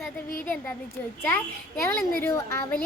ഇന്നത്തെ വീഡിയോ എന്താണെന്ന് ചോദിച്ചാൽ ഞങ്ങൾ ഇന്നൊരു അവൽ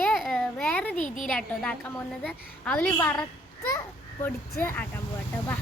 വേറെ രീതിയിലാട്ടോ ഇതാക്കാൻ പോകുന്നത്. അവൽ വറുത്ത് പൊടിച്ച് ആക്കാൻ പോകട്ടോ വാ.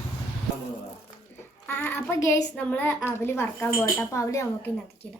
അപ്പോൾ അപ്പൊ ഗേസ് നമ്മൾ അവൽ വറക്കാൻ പോകട്ടെ. അപ്പൊ അവൽ നമുക്ക് ഇന്നത്തേക്കില്ല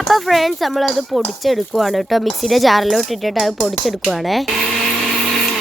അപ്പോൾ ഫ്രണ്ട്സ് നമ്മളത് പൊടിച്ചെടുക്കുവാണ് കേട്ടോ. മിക്സിയുടെ ജാറിലോട്ട് ഇട്ടിട്ട് അത് പൊടിച്ചെടുക്കുവാണേ.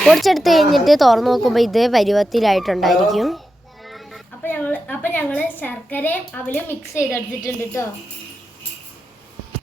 പൊടിച്ചെടുത്ത് കഴിഞ്ഞിട്ട് തുറന്നു നോക്കുമ്പോൾ ഇത് പരുവത്തിലായിട്ടുണ്ടായിരിക്കും. അപ്പൊ ഞങ്ങൾ അപ്പൊ ഞങ്ങൾ ശർക്കരയും അവലും മിക്സ് ചെയ്തെടുത്തിട്ടുണ്ട് കേട്ടോ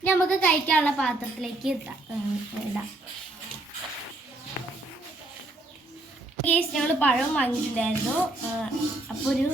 നമുക്ക് കഴിക്കാനുള്ള പാത്രത്തിലേക്ക് ഇടാം കേസ് ഞങ്ങൾ പഴം വാങ്ങിയിട്ടുണ്ടായിരുന്നു. അപ്പോൾ ഒരു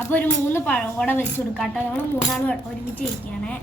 അപ്പോൾ ഒരു മൂന്ന് പഴം കൂടെ വെച്ച് കൊടുക്കാം കേട്ടോ ഞങ്ങൾ മൂന്നാളും ഒരുമിച്ച് ഇരിക്കുകയാണ്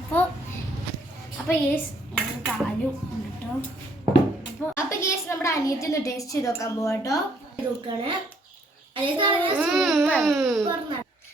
അപ്പോൾ അപ്പോൾ കേസ് മൂന്ന് കാലും ഉണ്ട് കേട്ടോ അപ്പോൾ അപ്പോൾ കേസ് നമ്മുടെ ടേസ്റ്റ് ചെയ്ത് നോക്കാൻ പോവാട്ടോ നോക്കുകയാണ്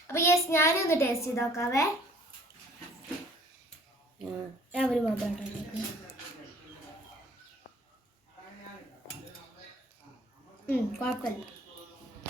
അപ്പോൾ യെസ് ഞാനൊന്ന് ടേസ്റ്റ് ചെയ്ത് നോക്കാവേ ഞാൻ ഒരു മാത്രം കുഴപ്പമില്ല.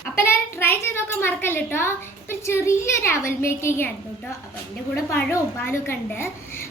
അപ്പൊ ഞാൻ ട്രൈ ചെയ്ത് നോക്കാൻ മറക്കല്ല കേട്ടോ ഇപ്പൊ ചെറിയൊരു അവൽ മേക്കിംഗ് ആയിരുന്നു കേട്ടോ അപ്പൊ എന്റെ കൂടെ പഴവും പാലും ഒക്കെ ഉണ്ട്.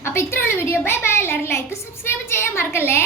അപ്പൊ ഇത്രയുള്ള വീഡിയോ ബൈ ബൈ എല്ലാവരും ലൈക്ക് സബ്സ്ക്രൈബ് ചെയ്യാൻ മറക്കല്ലേ?